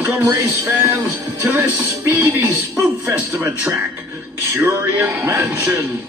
welcome race fans to this speedy spook a track, Curien Mansion.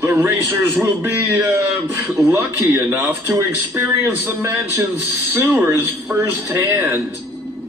The racers will be uh, lucky enough to experience the mansion's sewers firsthand.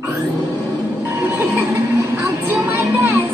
I'll do my best.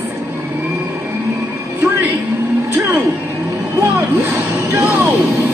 Three, two, one, go!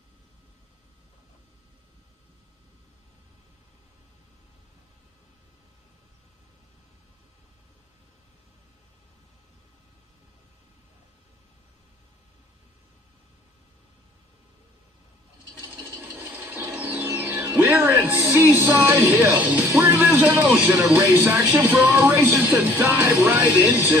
Seaside Hill, where there's an ocean of race action for our racers to dive right into.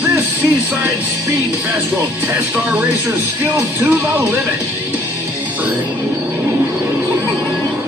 This Seaside Speed Fest will test our racers' skills to the limit.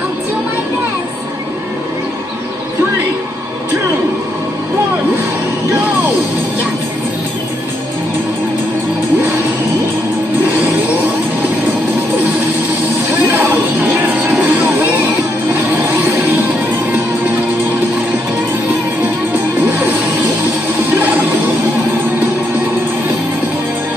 I'll do my best.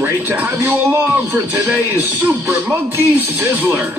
Great to have you along for today's Super Monkey Sizzler.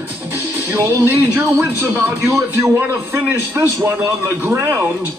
You'll need your wits about you if you want to finish this one on the ground.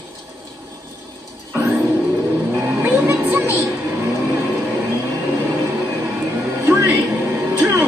Leave it to me. Three, two,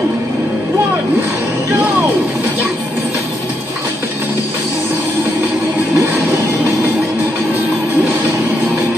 one, go!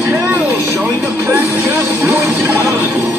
Yes. Showing the back just it's done.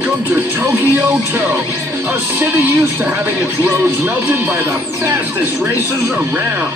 Welcome to Tokyo-To, a city used to having its roads melted by the fastest races around.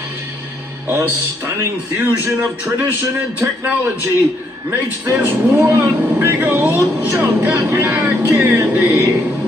A stunning fusion of tradition and technology makes this one big old chunk of candy.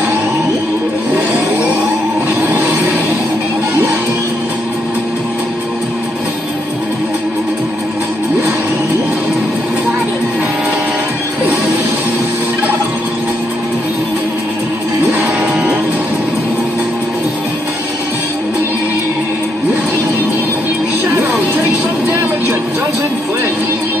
Attention doesn't.